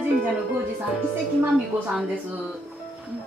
神社の宮司さん伊関まみこさんです。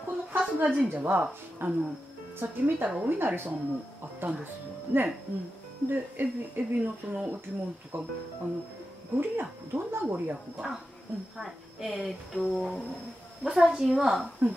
この春日神社はあのさっき見たらお稲荷さんもあったんですよ。ね、うん、でエビエビのその置物とかあのご利益どんなご利益が？あうん。はい。えーっとご祭神は、うん。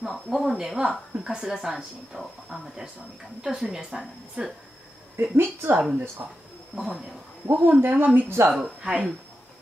まあ、ご本殿はうん。春日三神と天照大神と住吉さんなんです。え三つあるんですか？ご本殿は。ご本殿は三つある、はい。うん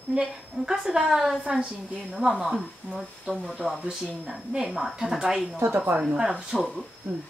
で春日三神っていうのはまあもともとは武神なんで、まあ、戦いの、うん戦いの。から勝負うん。の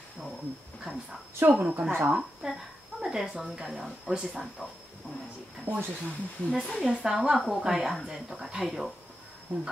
神さん、勝負の神さん、で天照大神はお医者さんと同じ神お医者さん、うん。で住吉さんは公開安全とか大量の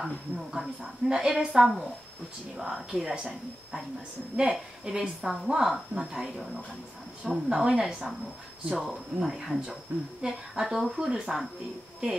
神さん。でエベスさんもうちには経済者にありますんでエベスさんは、まあ、大量の神さんでしょ、うんだお稲荷さんも商売繁盛、うんであとフルさんって言っ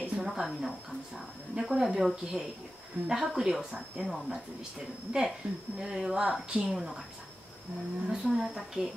てその神の神さんでこれは病気平流うん。で白龍さんっていうのをお祭りしてるんで、うん。それは金運の神さん、うん。それだけ？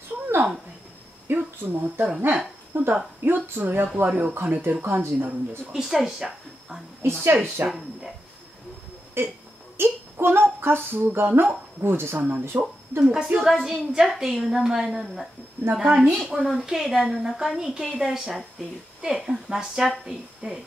そんなん四つもあったらね本当は四つの役割を兼ねてる感じになるんですか？一社一社。あの一社一社お祭りしてるんでえ一個の春日の宮司さんなんでしょ？でも春日神社っていう名前のな中に？この境内の中に境内社って言ってうん。抹茶って言って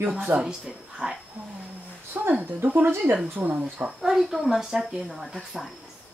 お四つある。してる。はい。そうなんだよどこの神社でもそうなんですか？割と抹茶っていうのはたくさんあります。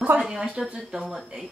お祭りは一つって思って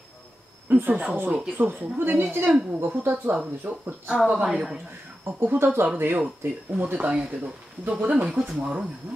うんそうそうそう。そうそう。で日蓮宮が二つあるでしょ？こっち鏡でこっち。あここ二つあるでよって思ってたんやけどどこでもいくつもあるんやな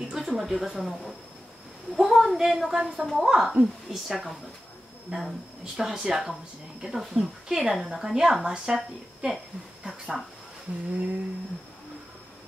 いくつもというかそのご本殿の神様はうん。一社かも、あの一柱かもしれへんけどそのうん。境内の中には抹茶って言ってたくさん。へえ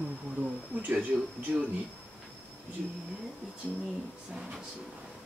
なるほど。うちは十十二？十？一二三四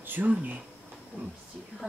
十二七八。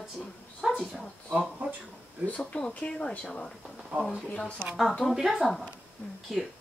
八。じゃん。あ、八か。え、外の境外車があるから。あコンピラさんあトンピラさんはうん。九。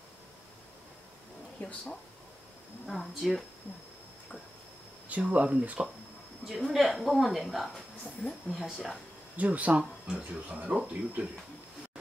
ひよさん？あ十。十あるんですか？十でご本殿がそうね二柱。十三。十三やろって言ってるよ。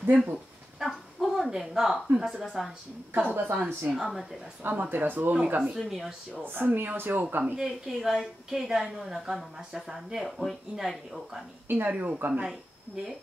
電布あご本殿がうん。春日三神春日三神天照天照大神住吉大神。住吉狼で境外境内の中の抹茶さんでお稲荷狼稲荷狼はい。で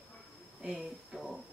えっ、と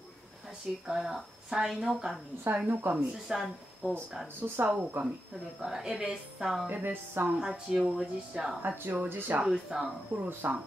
端から才の神。才の神。スサ狼スサ狼それからエベスさん。エベスさん。八王子社。八王子社。フルさん。古さん。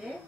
で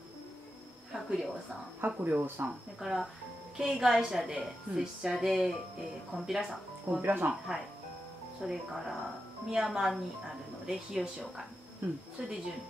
白龍さん。白龍さん。それから境外車でうん。拙者で、えーコンピラさん。コンピラさん。はい。それから宮山にあるので日吉狼うん。それで10人です。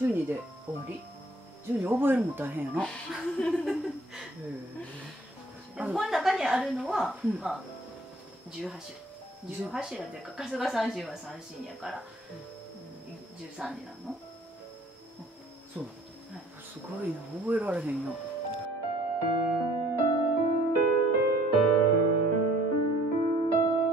十二で終わり？十二覚えるの大変やな。へであのこの中にあるのは、うん。まあ10柱10柱っていうか春日三神は三神やから、うん、13になるの？そうはい。すごいな。覚えられへんよ